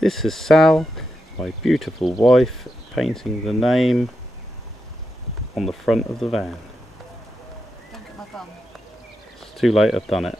This is Sal, my beautiful wife, painting the name on the front of the van. Don't get my bum. It's too late, I've done it.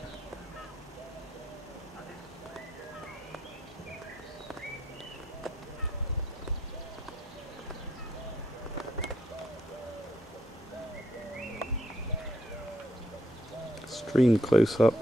Extreme close up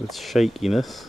with shakiness.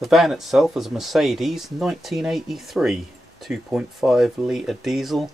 The van itself is a Mercedes 1983 2.5 litre diesel.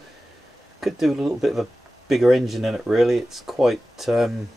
Could do a little bit of a bigger engine in it really. It's quite um,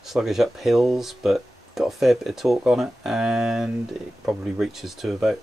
sluggish up hills but got a fair bit of torque on it and it probably reaches to about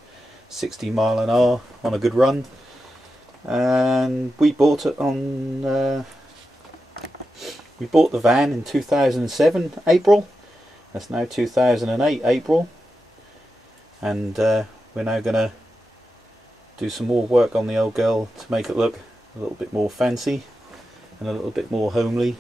60 mile an hour on a good run. And we bought it on uh, we bought the van in 2007 April. That's now 2008 April and uh, we're now going to do some more work on the old girl to make it look a little bit more fancy and a little bit more homely.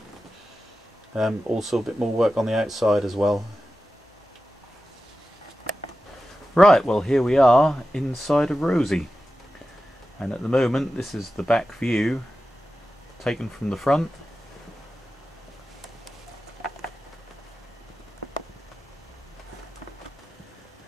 Um, also a bit more work on the outside as well. Right well here we are inside of Rosie. And at the moment this is the back view taken from the front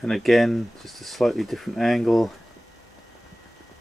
and again just a slightly different angle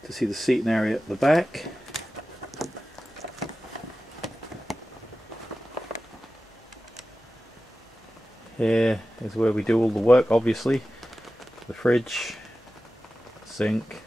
to see the seating area at the back. Here is where we do all the work obviously. The fridge sink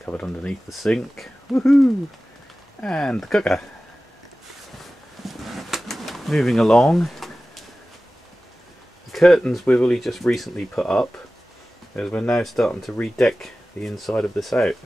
covered underneath the sink. Woohoo! And the cooker. Moving along curtains we've only just recently put up as we're now starting to redeck the inside of this out.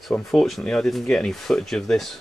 So unfortunately I didn't get any footage of this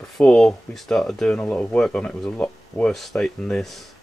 before we started doing a lot of work on it. It was a lot worse state than this.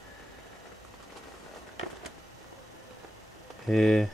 Here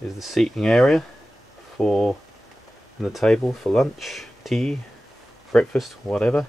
is the seating area for the table for lunch, tea, breakfast, whatever.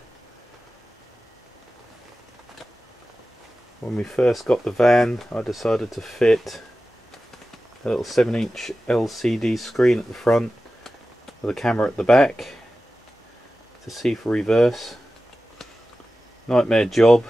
When we first got the van I decided to fit a little 7 inch LCD screen at the front with a camera at the back to see for reverse. Nightmare job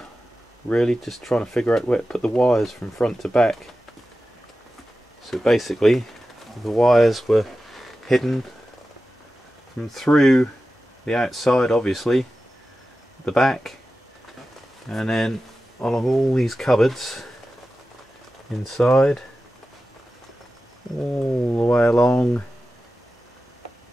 really just trying to figure out where to put the wires from front to back. So basically the wires were hidden from through the outside obviously the back and then along all these cupboards inside all the way along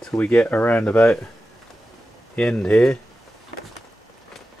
till we get around about the end here.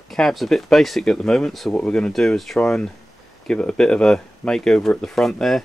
Cab's a bit basic at the moment so what we're going to do is try and give it a bit of a makeover at the front there.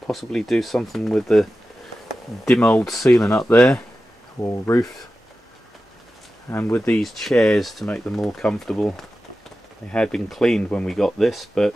Possibly do something with the dim old ceiling up there or roof and with these chairs to make them more comfortable they had been cleaned when we got this, but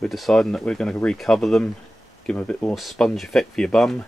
we're deciding that we're going to recover them, give them a bit more sponge effect for your bum,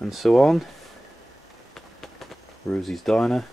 and so on. Rosie's Diner.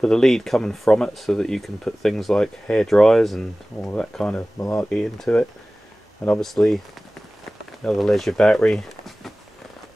With a lead coming from it so that you can put things like hair dryers and all that kind of malarkey into it. and obviously another leisure battery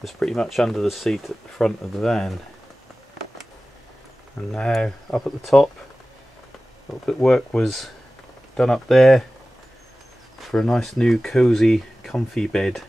is pretty much under the seat at the front of the van. And now up at the top, a little bit of work was done up there for a nice new cozy comfy bed.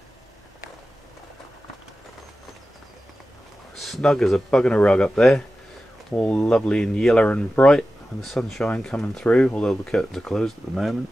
Snug as a bug in a rug up there, all lovely and yellow and bright and the sunshine coming through although the curtains are closed at the moment.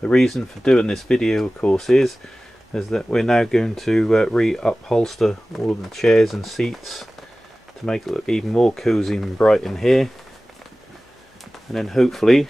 The reason for doing this video of course is is that we're now going to uh, re-upholster all of the chairs and seats to make it look even more cozy and bright in here. And then hopefully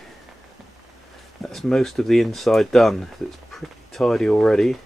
that's most of the inside done. It's pretty tidy already.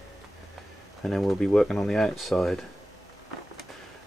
And then we'll be working on the outside.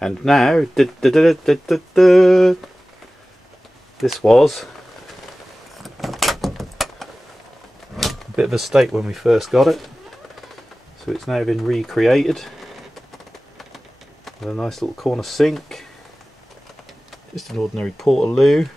And now da, da, da, this was a bit of a state when we first got it so it's now been recreated with a nice little corner sink. Just an ordinary portaloo.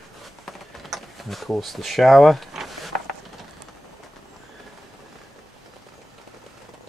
And of course the shower.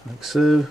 Like so.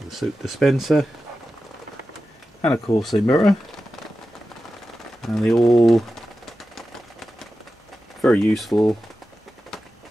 The soap dispenser. And of course a mirror. And the all very useful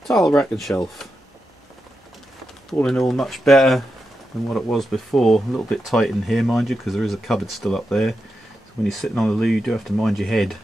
tile rack and shelf all in all much better than what it was before. A little bit tight in here mind you because there is a cupboard still up there. So when you're sitting on the loo you do have to mind your head.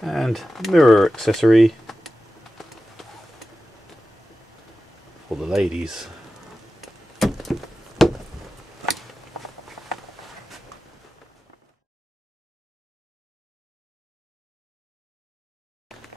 And mirror accessory for the ladies.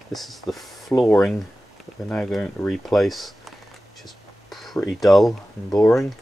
This is the flooring that we're now going to replace, which is pretty dull and boring.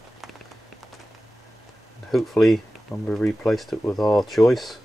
And hopefully when we replaced it with our choice,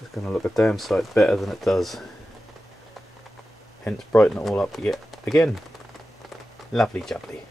it's going to look a damn sight better than it does. Hence brighten it all up yet again. Lovely jubbly.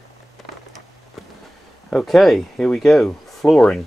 Okay, here we go. Flooring.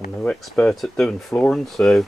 I'm no expert at doing flooring, so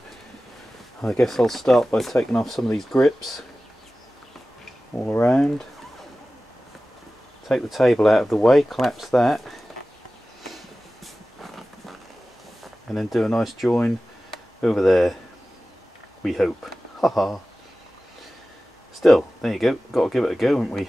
I guess I'll start by taking off some of these grips all around. Take the table out of the way, collapse that, and then do a nice join over there. We hope. Haha. Still, there you go. Got to give it a go, haven't we?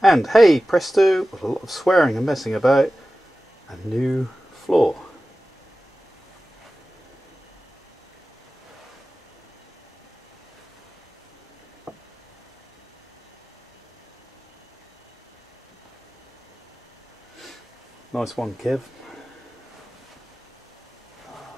And hey, presto, with a lot of swearing and messing about, a new floor. Nice one, Kev.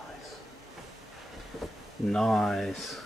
Nice. Nice.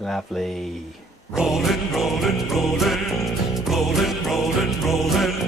Lovely. Rolling, rolling, rolling, rolling, rolling, rolling,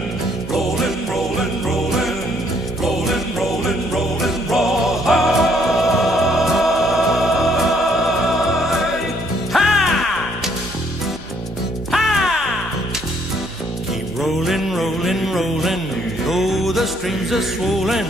streams are swollen.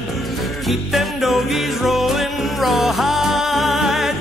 Keep them doggies rolling, rawhide.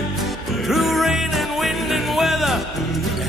Through rain and wind and weather,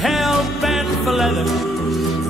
hell bent for leather.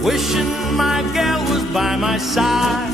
Wishing my gal was by my side.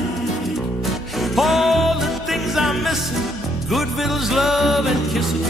All the things I'm missing, good victuals, love, and kissing,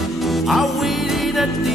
are waiting at the